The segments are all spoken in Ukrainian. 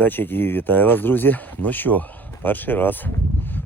Дача ТВ вітаю вас, друзі. Ну що, перший раз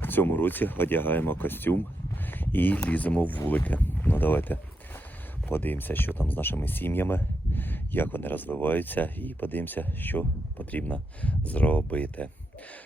в цьому році одягаємо костюм і ліземо в вулики. Ну давайте подивимося, що там з нашими сім'ями, як вони розвиваються, і подивимося, що потрібно зробити.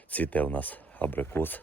Цвіте у нас абрикос,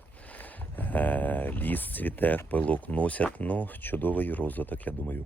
е, ліс цвіте, пилок носять. Ну, чудовий розвиток, я думаю.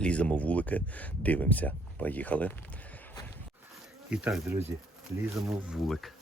Ліземо вулики, дивимося. Поїхали. І так, друзі, ліземо в вулик.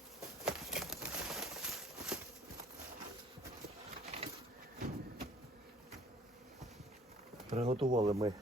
Приготували ми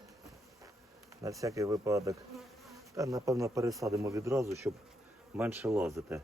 на всякий випадок. Та напевно пересадимо відразу, щоб менше лазити.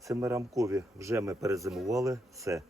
Семирамкові вже ми перезимували, все,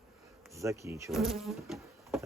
закінчили.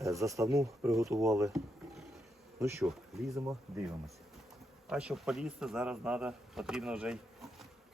Е, Заставну приготували. Ну що, ліземо, дивимося. А щоб полізти, зараз треба, потрібно вже й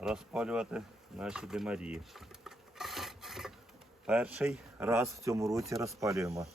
розпалювати наші димарі. Перший раз в цьому році розпалюємо.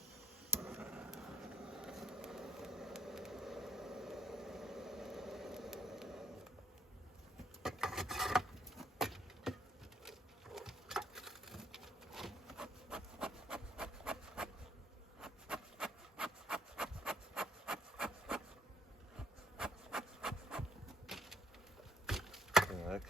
Так.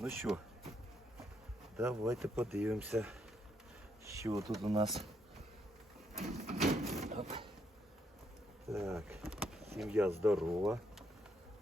Ну що, давайте подивимося, що тут у нас. Оп. Так, сім'я здорова.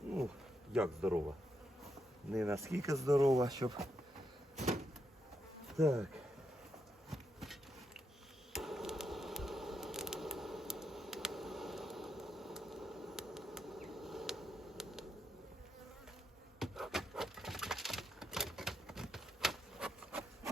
Ну, як здорова? Не наскільки здорова, щоб. Так.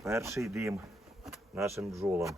Перший дим нашим бджолам.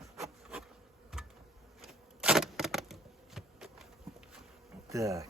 Так,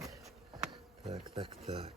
так, так, так.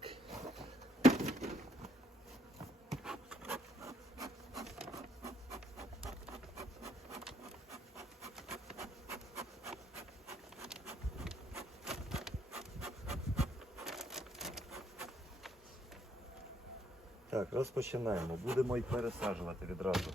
Так, розпочинаємо. Будемо і пересаджувати відразу.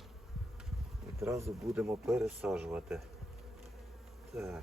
Відразу будемо пересаджувати. Так.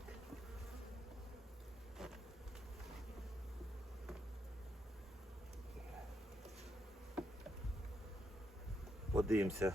Подивимося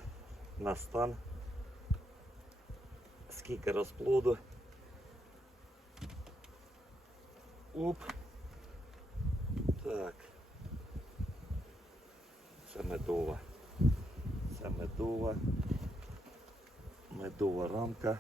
на стан. Скільки розплоду. Оп. Так. Це медова. Це медова. Медова рамка.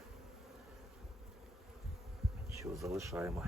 Що залишаємо?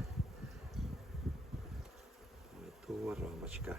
Медова рамочка.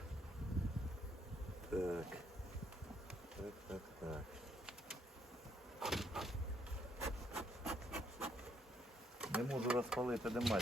Так. Так, так, так. Не можу розпалити демаль.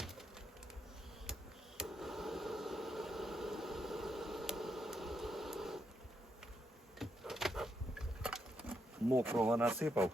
Мокрого насипав.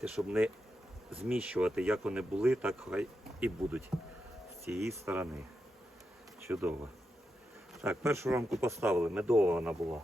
Так, щоб не зміщувати, як вони були, так хай і будуть з цієї сторони. Чудово. Так, першу рамку поставили, медова вона була.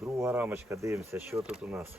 Друга рамочка, дивимося, що тут у нас.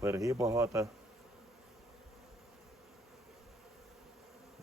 Перги багато.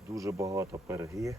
Дуже багато перги.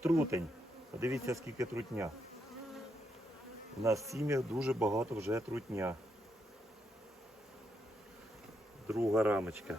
Трутень. Подивіться, скільки трутня. У нас в сім'ях дуже багато вже трутня. Друга рамочка.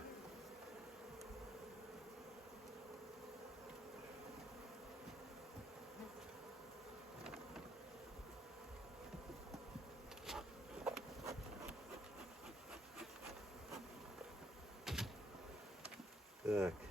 Так.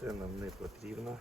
Це нам не потрібно.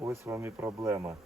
Ось вам і проблема.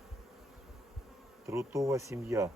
Трутова сім'я.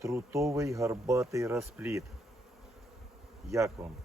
Трутовий гарбатий розпліт. Як вам?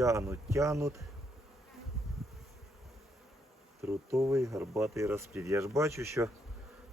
Тянуть, тянуть. Трутовий гарбатий розпліт. Я ж бачу, що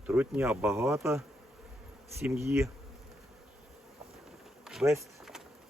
трутня багато сім'ї. Весь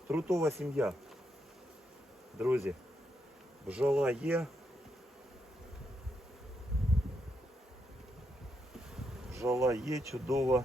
трутова сім'я. Друзі, бджола є. Бджола є чудова.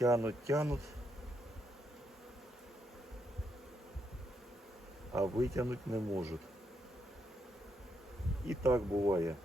Тянуть, тянуть. А витягнуть не можуть. І так буває.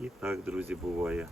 І так, друзі, буває.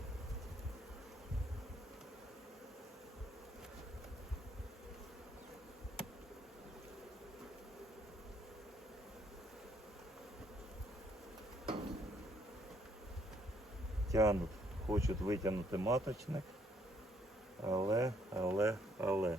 Тянуть, хочуть витягнути маточник, але, але, але.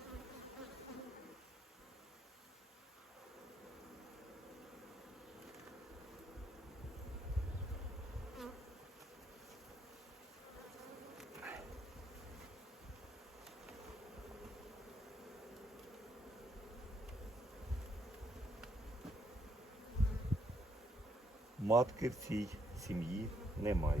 Матки в цій сім'ї немає.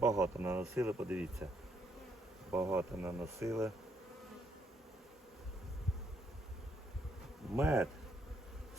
Багато наносили, подивіться. Багато наносили. Мед.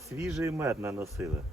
Свіжий мед наносили.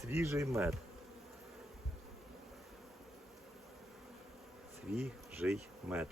Свіжий мед. Свіжий мед.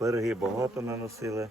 Пироги багато наносили.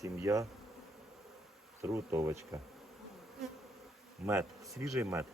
Сім'я. Трутовочка. Мед. Свіжий мед.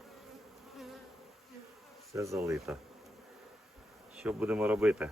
Все залито. Що будемо робити?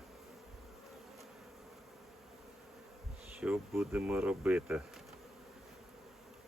Що будемо робити?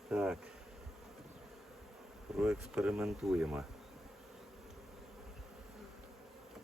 Так. Проекспериментуємо.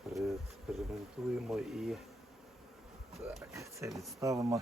Проекспериментуємо і так, це відставимо.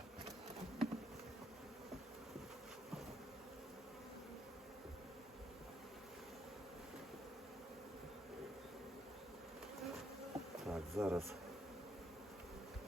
Так, зараз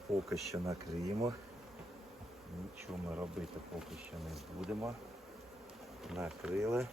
поки що накриємо. Нічого ми робити поки що не будемо. Накрили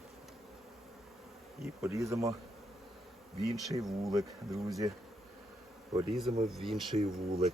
і поліземо в інший вулик, друзі. Поліземо в інший вулик.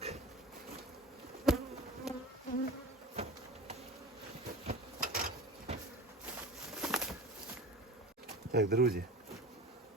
Так, друзі,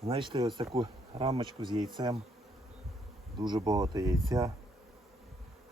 знайшли ось таку рамочку з яйцем. Дуже багато яйця.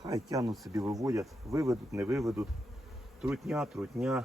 Хай тянуть собі виводять, виведуть, не виведуть. Трутня, трутня.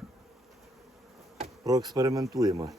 Проекспериментуємо.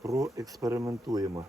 Проекспериментуємо.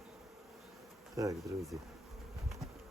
Так, друзі.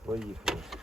Поїхали.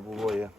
Буває.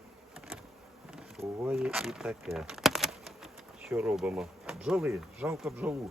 Буває і таке. Що робимо? Бджоли, жалко бджолу.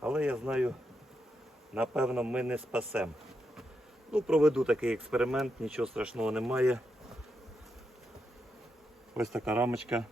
Але я знаю, напевно, ми не спасемо. Ну, проведу такий експеримент, нічого страшного немає. Ось така рамочка.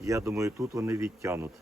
Я думаю, тут вони відтянуть.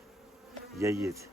Яєць.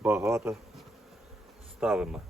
Багато. Ставимо.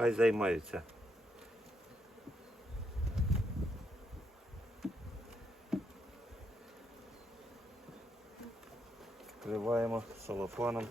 хай займаються. Вкриваємо салофаном.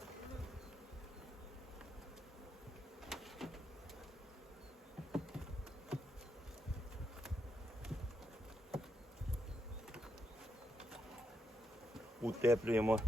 Утеплюємо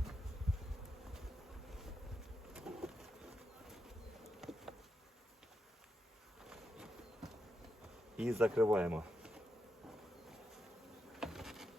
І закриваємо.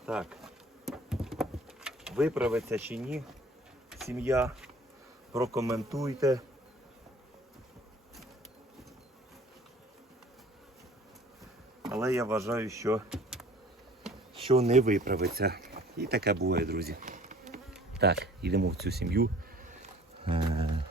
Так. Виправиться чи ні? Сім'я. Прокоментуйте. Але я вважаю, що, що не виправиться. І таке буває, друзі. Так, йдемо в цю сім'ю. Е,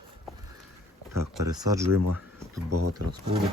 так, пересаджуємо. Тут багато розплоду.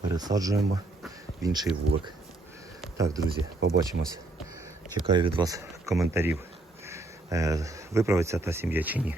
Пересаджуємо інший вулик. Так, друзі, побачимось. Чекаю від вас коментарів. Е, виправиться та сім'я чи ні.